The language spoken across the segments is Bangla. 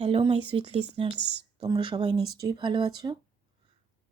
হ্যালো মাই সুইট লিসনার্স তোমরা সবাই নিশ্চয়ই ভালো আছো?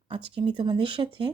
আজকে আমি তোমাদের সাথে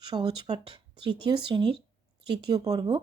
সহজ পাঠ তৃতীয় শ্রেণির তৃতীয় পর্ব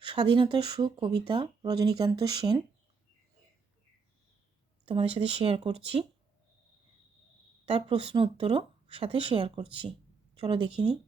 স্বাধীনতার সুখ কবিতা রজনীকান্ত সেন তোমাদের সাথে শেয়ার করছি। তার প্রশ্ন উত্তরও সাথে শেয়ার করছি। চলো দেখিনি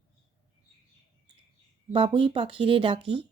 বাবুই পাখিরে ডাকি,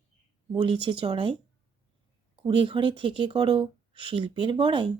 বলিছে চড়াই। কুড়ে ঘরে থেকে করো শিল্পের বড়াই।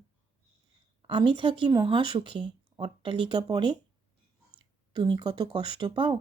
আমি থাকি মহা সুখে অট্টালিকা পড়ে। তুমি কত কষ্ট পাও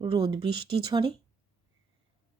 রোদ বৃষ্টি ঝরে।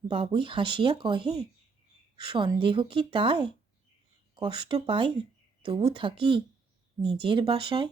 বাবুই হাসিয়া কহে, সন্দেহ কি তাই? কষ্ট পাই, তবু থাকি নিজের বাসায়।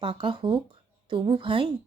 পাকা হোক, তবু ভাই,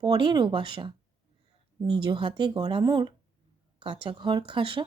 পরেরও বাসা। নিজ হাতে গড়া মোর, কাঁচা ঘর খাসা।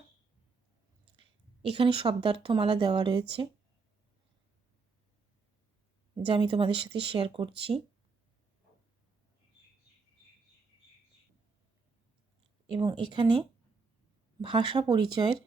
এখানে শব্দার্থমালা দেওয়া রয়েছে, যা আমি তোমাদের সাথে শেয়ার করছি। এবং এখানে ভাষা পরিচয়ের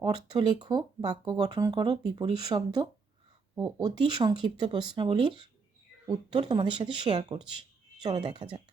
অর্থ লেখো, বাক্য গঠন করো, বিপরীত শব্দ ও অতি সংক্ষিপ্ত প্রশ্নাবলীর উত্তর তোমাদের সাথে শেয়ার করছি। চলো দেখা যাক।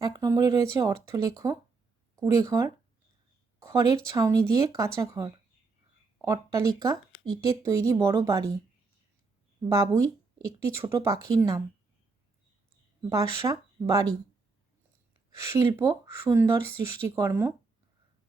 এক নম্বরে রয়েছে অর্থ লেখো, কুড়ে ঘর খড়ের ছাউনি দিয়ে কাঁচা ঘর। অট্টালিকা, ইটের তৈরি বড় বাড়ি। বাবুই, একটি ছোট পাখির নাম। বাসা, বাড়ি। শিল্প, সুন্দর সৃষ্টিকর্ম।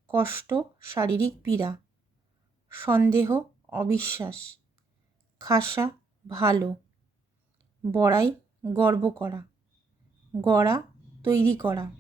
কষ্ট, শারীরিক পীড়া। সন্দেহ, অবিশ্বাস। খাসা, ভালো। বড়াই, গর্ব করা। গড়া, তৈরি করা।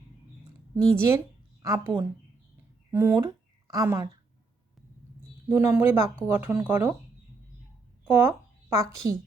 নিজের, আপন। মোর, আমার। দু নম্বরে বাক্য গঠন করো। ক, পাখি।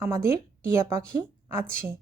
আমাদের টিয়া পাখি আছে।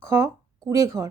খ কুড়ে ঘর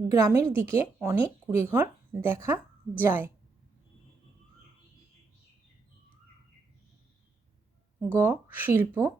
গ্রামের দিকে অনেক কুড়ে ঘর দেখা যায়। গ, শিল্প।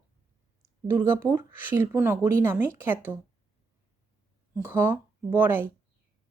দুর্গাপুর শিল্পনগরী নামে খ্যাত। ঘ, বড়াই।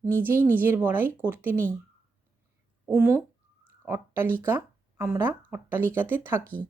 নিজেই নিজের বড়াই করতে নেই। উমু, অট্টালিকা, আমরা অট্টালিকাতে থাকি।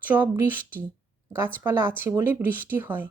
চ বৃষ্টি, গাছপালা আছে বলে বৃষ্টি হয়।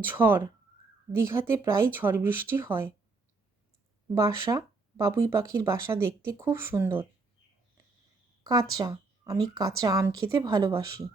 ঝড়, দীঘাতে প্রায় ঝড় বৃষ্টি হয়। বাসা, বাবুই পাখির বাসা দেখতে খুব সুন্দর। কাঁচা, আমি কাঁচা আম খেতে ভালোবাসি।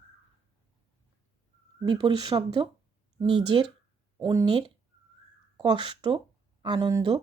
বিপরীত শব্দ, নিজের, অন্যের। কষ্ট, আনন্দ,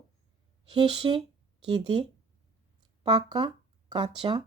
হেসে, কেঁদে পাকা, কাঁচা,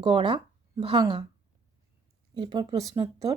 গড়া, ভাঙা। এরপর প্রশ্নোত্তর,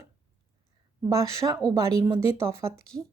বাসা ও বাড়ির মধ্যে তফাত কি?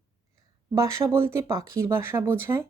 বাসা বলতে পাখির বাসা বোঝায়,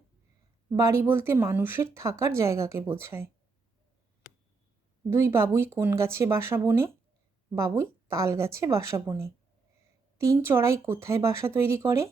বাড়ি বলতে মানুষের থাকার জায়গাকে বোঝায়। দুই বাবুই কোন গাছে বাসা বনে? বাবুই তাল গাছে বাসা বনে। তিন চড়াই কোথায় বাসা তৈরি করে?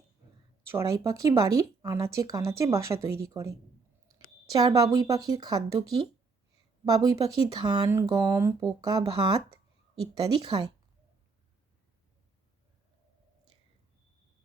চড়াই পাখি বাড়ির আনাচে কানাচে বাসা তৈরি করে। চার বাবুই পাখির খাদ্য কী? বাবুই পাখি ধান, গম, পোকা, ভাত ইত্যাদি খায়।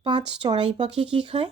পাঁচ চড়াই পাখি কী খায়?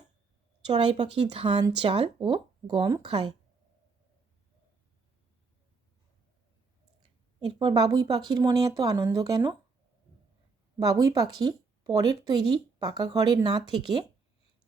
চড়াই পাখি ধান, চাল ও গম খায়। এরপর বাবুই পাখির মনে এত আনন্দ কেন? বাবুই পাখি পরের তৈরি পাকা ঘরে না থেকে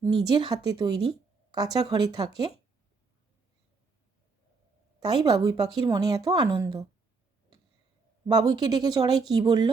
নিজের হাতে তৈরি কাঁচা ঘরে থাকে তাই বাবুই পাখির মনে এত আনন্দ। বাবুইকে ডেকে চড়াই কি বলল?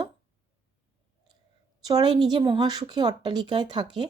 চড়াই নিজে মহাসুখে অট্টালিকায় থাকে,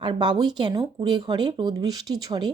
আর বাবুই কেন কুড়ে ঘরে রোদ বৃষ্টির ঝড়ে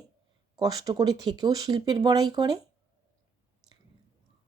কষ্ট করে থেকেও শিল্পের বড়াই করে?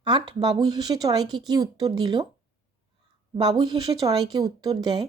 আট, বাবুই হেসে চড়াইকে কি উত্তর দিল? বাবুই হেসে চড়াইকে উত্তর দেয়,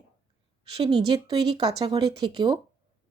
সে নিজের তৈরি কাঁচা ঘরে থেকেও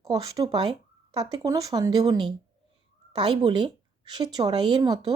কষ্ট পায়, তাতে কোনো সন্দেহ নেই। তাই বলে সে চড়াইয়ের মতো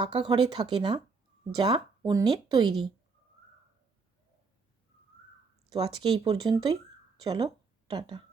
পাকা ঘরে থাকে না যা অন্যের তৈরি। তো আজকে এই পর্যন্তই। চলো টাটা।